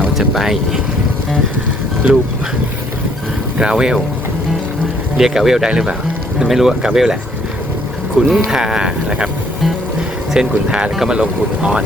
นี้เราจะไปลูกกราเวล เรียกกราเวลได้หรือเปล่า ไม่รู้อะกราเวลแหละ ขุนทานะครับ เส้นขุนทาแล้วก็มาลงขุนออน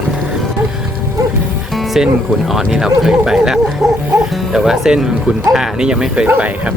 เส้นขุนออนนี่เราเคยไปแล้ว แต่ว่าเส้นขุนทานี่ยังไม่เคยไปครับ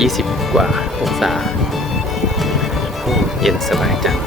20 กว่าองศาเย็นสบายจัง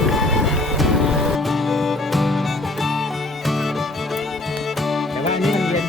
แต่ว่านี่มันเย็น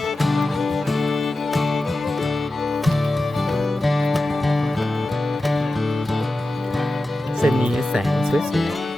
เส้นนี้แสงสวยๆ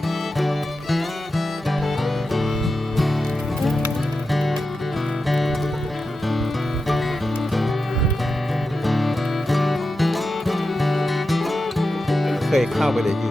ตามที่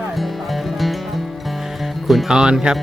นั่นคุณออนครับ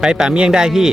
ไปป่าเมี่ยงได้พี่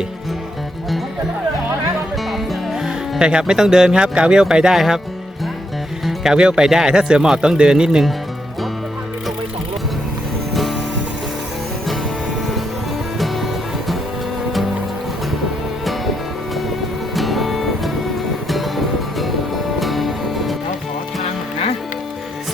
ไปได้เหรอนะเราไปตามที่ไหนใช่ครับไม่ต้องเดินครับ กาเวลไปได้ครับ กาเวลไปได้ ถ้าเสือหมอบต้องเดินนิดนึงลง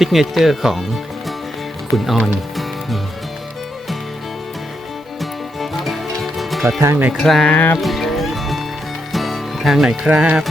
ซิกเนเจอร์ของคุณออนขอทางหน่อยครับ ทางหน่อยครับ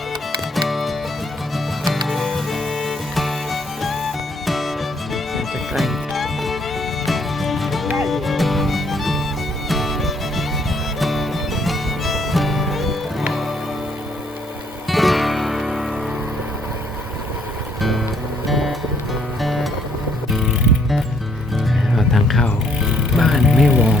บ้านแม่วอง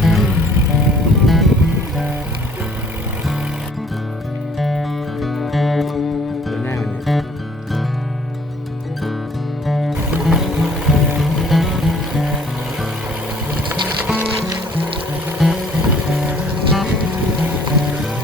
ดูหน้ามันเนี่ย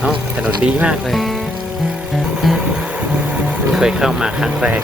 เอ้าถนนดีมากเลย เคยเข้ามาครั้งแรก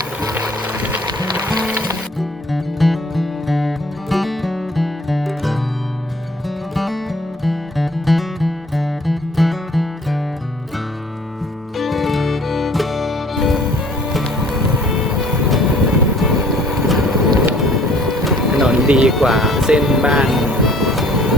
ดีกว่าเส้นบ้าน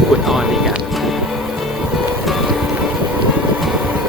คุณออนอีกอะ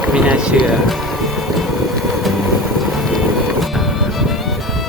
ไม่น่าเชื่อ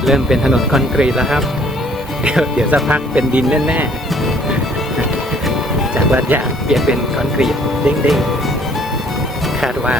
เริ่มเป็นถนนคอนกรีตแล้วครับ เดี๋ยวเดี๋ยวสักพักเป็นดินแน่ๆ จากลาดยางเปลี่ยนเป็นคอนกรีตเด้งๆ คาดว่า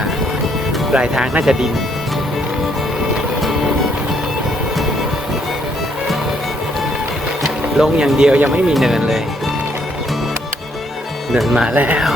ปลายทางน่าจะดิน ลงอย่างเดียวยังไม่มีเนินเลย เนินมาแล้ว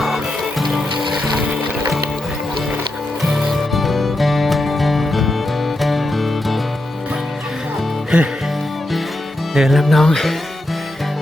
เดินรับน้อง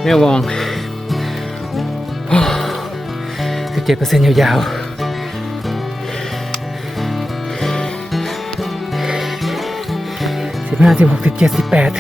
แม่วองสิบเจ็ดเปอร์เซ็นต์ยาวๆสิบห้าสิบหกสิบเจ็ดสิบแปด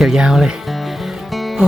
ยาวๆเลย จะ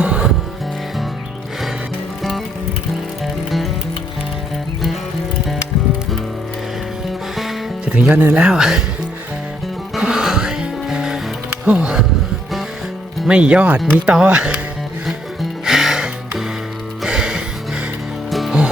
ถึงยอดเนินแล้วโอ้ไม่ยอดมีต่อโอ้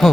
โอ้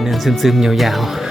นเนินซึมๆยาวๆ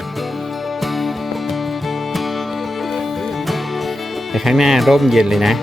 ข้างหน้าร่มเย็นเลยนะ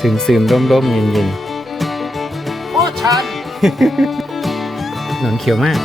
ซึมซึมร่มร่มเย็นเย็นโคตรชันถนนเขียวมาก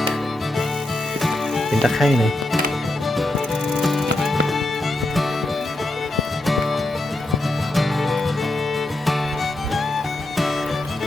เป็นตะไคร่เลย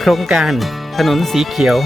โครงการถนนสีเขียว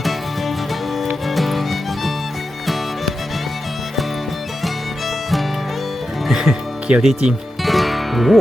เขียวดีจริง โอ้โห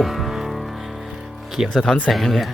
เขียวสะท้อนแสงเลยอะ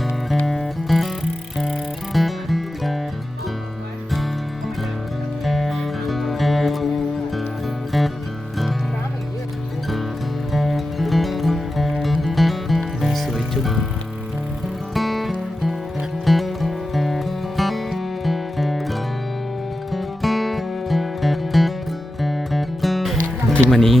วันนี้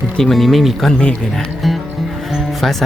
จริงๆวันนี้ไม่มีก้อนเมฆเลยนะฟ้าใส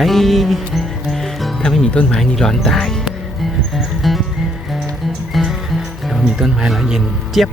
ถ้าไม่มีต้นไม้นี่ร้อนตายแต่ว่ามีต้นไม้แล้วเย็นเจี๊ยบ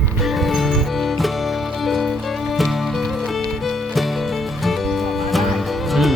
อืม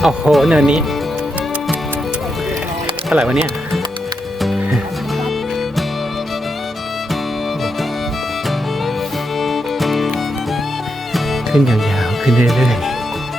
โอ้โหเนินนี้เท่าไหร่วะเนี่ย ขึ้นยาวๆ ขึ้นเรื่อย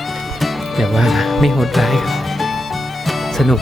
ๆ แต่ว่าไม่โหดร้ายครับ สนุก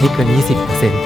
นี่เกิน 20เปอร์เซ็นต์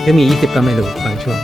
หรือมี 20 ก็ไม่รู้บางช่วง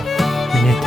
ไม่แน่ใจ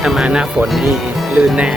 ถ้ามาหน้าฝนนี่ลื่นแน่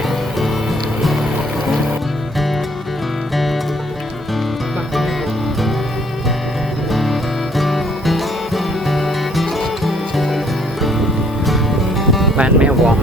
บ้านแม่วอง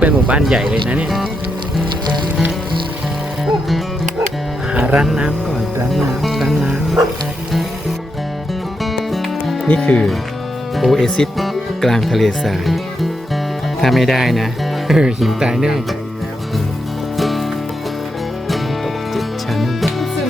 เป็นหมู่บ้านใหญ่เลยนะเนี่ย หาร้านน้ำก่อนร้านน้ำร้านน้ำนี่คือโอเอซิสกลางทะเลทราย ถ้าไม่ได้นะหิวตายแน่อืมตกเจ็ดชั้นดูสิ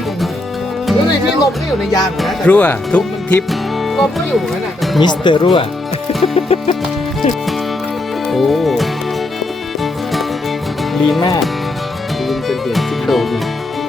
พี่ลมก็อยู่ในยางเหมือนกันแต่ รั่วทุกทริปลม ก็อยู่เหมือนกันน่ะมิสเตอร์รั่ว โอ้ลีนมากลีนจนเดือดซิโครง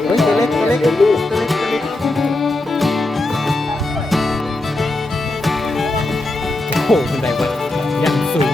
เฮ้ยตัวเล็กตัวเล็กตัวเล็กตัวเล็กโอ้โหบันไดวัดอย่างสูง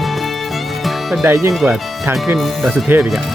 บันไดยิ่งกว่าทางขึ้นดอยสุเทพอีกอะ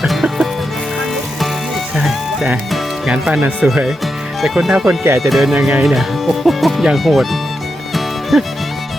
ใช่ใช่งานปั้นน่ะสวย แต่คนเฒ่าคนแก่จะเดินยังไงเนี่ยโอ้โหอย่างโหด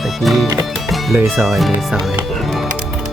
ตะกี้เลยซอยเลยซอย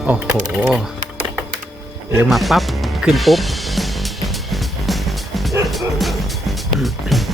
โอ้โหเดี๋ยวมาปั๊บ ขึ้นปุ๊บ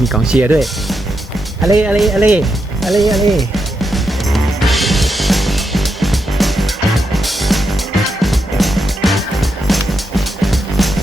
มีกองเชียร์ด้วย อะไรอะไรอะไรอะไรอะไร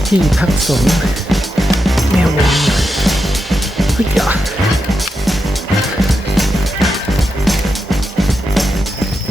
ที่พักสงฆ์แมววังเฮ้ย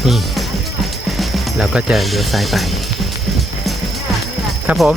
นี่เราก็จะเลี้ยวซ้ายไป ครับผม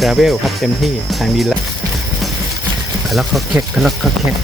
กราเวลครับเต็มที่ทางดีละกระลอกก็แคกกระลอกก็แคก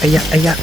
อายะอายะ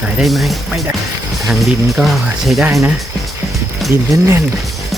สายได้ไหมไม่ได้ ทางดินก็ใช้ได้นะ ดินแน่น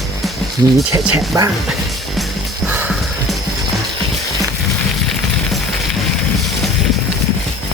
ๆมีแฉะๆบ้าง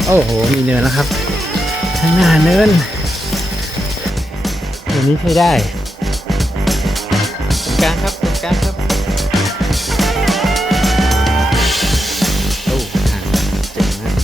โอ้โห มีเนินแล้วครับ ข้างหน้าเนิน วันนี้ใช้ได้ตรงกลางครับตรงกลางครับโอ้ทางเจ๋งมาก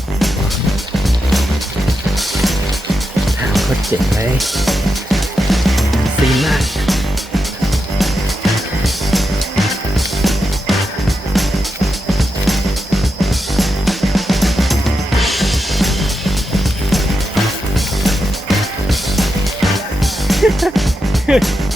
ทางก็เจ๋งเลยซีนมาก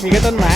มีแค่ต้นไม้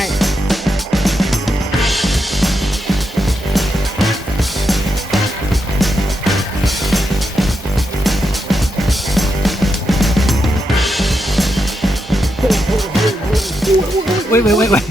เว้ยเว้ยเว้ยเว้ย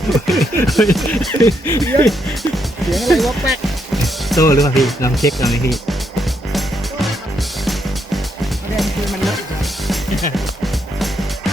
เสียงอะไรวะแป๊กโซ่หรือเปล่าพี่ลองเช็คลองดิพี่ประเด็นคือมันเลอะ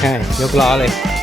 ใช่ยกล้อเลย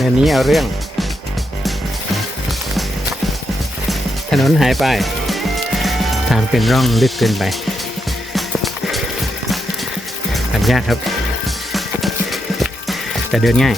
เดือนนี้เอาเรื่อง ถนนหายไป ทางเป็นร่องลึกเกินไปทำยากครับ แต่เดินง่าย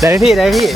ได้ไหมพี่ได้ไหมพี่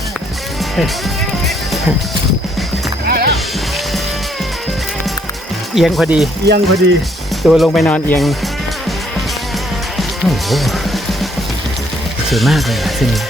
เอียงพอดี เอียงพอดี ตัวลงไปนอนเอียง โอ้โหสวยมากเลยอะเส้นนี้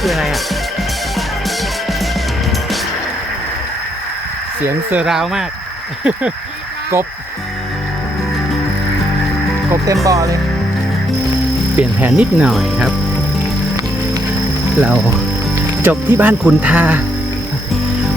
คืออะไรอะ เสียงเซอร์ราวมาก กบ กบเต็มบ่อเลย เปลี่ยนแผนนิดหน่อยครับ เราจบที่บ้านคุณทา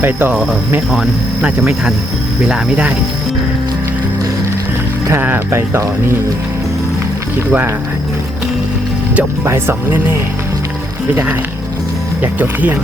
ไปต่อแม่ออนน่าจะไม่ทันเวลาไม่ได้ ถ้าไปต่อนี่ คิดว่าจบบ่ายสองแน่ ๆ ไม่ได้ อยากจบเที่ยง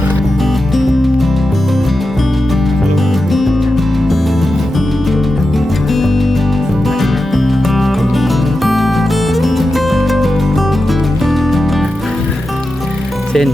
เส้น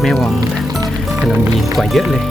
แม่วองถนนดีกว่าเยอะเลย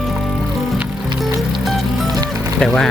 แต่ว่า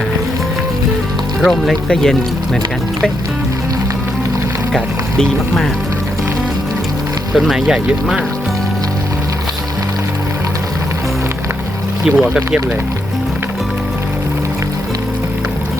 ร่มเล็กก็เย็นเหมือนกันเป๊ะอากาศดีมาก ๆ ต้นไม้ใหญ่เยอะมาก ขี่วัวก็เพียบเลย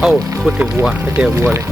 โอ้าพูดถึงวัวไปเจอวัวเลย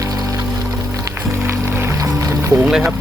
ฝูงเลยครับ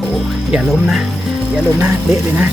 โอ้อย่าล้มนะ อย่าล้มนะเละเลยนะ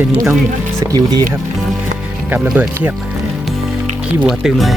ส้นนี้ต้องสกิลดีครับ กับระเบิดเทียบ ขี้บัวตึมเลย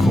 โห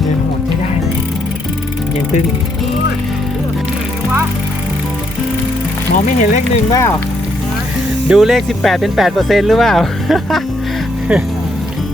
เดินโหดไม่ได้เลยยังตึงมองไม่เห็นเลขหนึ่งเปล่า ดูเลข 18 เป็น 8%หรือเปล่า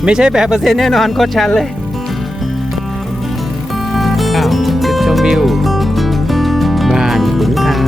ไม่ใช่ 8%แน่นอนโคตรชันเลยอ้าวจุดชมวิว บ้านขุนทาง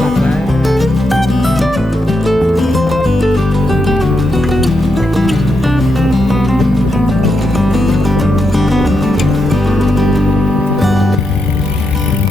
รักแล้ว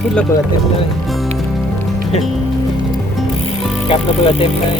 พุดระเบิดเต็มเลย กับระเบิดเต็มเลย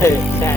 เออใช่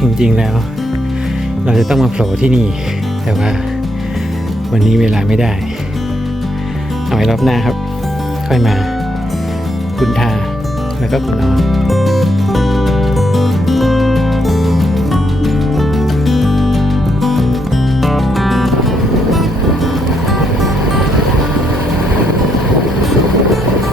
จริงๆแล้ว เราจะต้องมาโผล่ที่นี่ แต่ว่าวันนี้เวลาไม่ได้ เอาไว้รอบหน้าครับ ค่อยมา คุณทาแล้วก็คุณนอน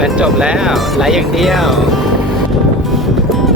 มือนจบแล้วไหลอย่างเดียว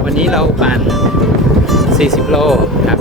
วันนี้เราปั่น 40 โลครับ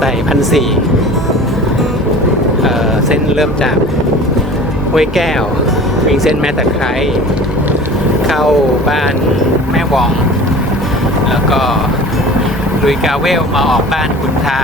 ไต่พันสี่เส้นเริ่มจากห้วยแก้ว วิ่งเส้นแม่ตะไคร้เข้าบ้านแม่วอง แล้วก็ลุยกาเวลมาออกบ้านกุนทา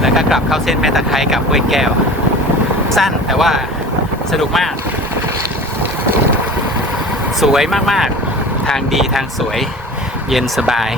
แล้วก็กลับเข้าเส้นแม่ตะไคร้กับห้วยแก้ว สั้นแต่ว่าสนุกมาก สวยมากๆ ทางดีทางสวย เย็นสบาย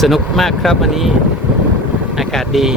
สนุกมากครับวันนี้ อากาศดี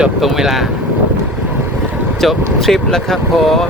จบตรงเวลา จบทริปแล้วครับผม